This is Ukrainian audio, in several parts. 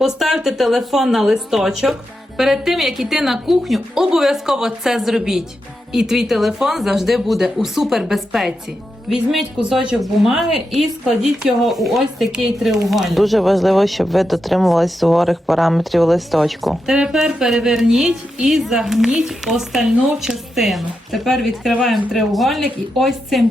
Поставте телефон на листочок. Перед тим як іти на кухню, обов'язково це зробіть. І твій телефон завжди буде у супербезпеці. Візьміть кусочок бумаги і складіть його у ось такий треугольник. Дуже важливо, щоб ви дотримувались суворих параметрів листочку. Тепер переверніть і загніть остальну частину. Тепер відкриваємо треугольник і ось цим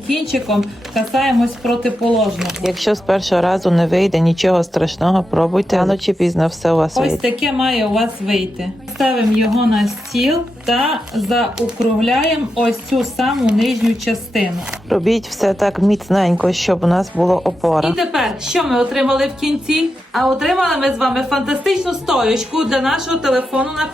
кінчиком касаємось протиположного. Якщо з першого разу не вийде нічого страшного, пробуйте, рано чи пізно все у вас Ось вийде. таке має у вас вийти. Ставимо його на стіл та заокругляємо ось цю саму нижню частину. Робіть все так міцненько, щоб у нас було І тепер, що ми отримали в кінці? А отримали ми з вами фантастичну стоючку для нашого телефону на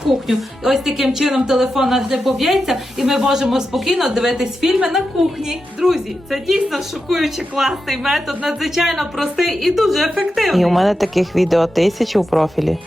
кухню. Ось таким чином телефон наш не поб'ється, і ми можемо спокійно дивитись фільми на кухні. Друзі, це дійсно шокуюче класний метод, надзвичайно простий і дуже ефективний. І у мене таких відео тисячі у профілі.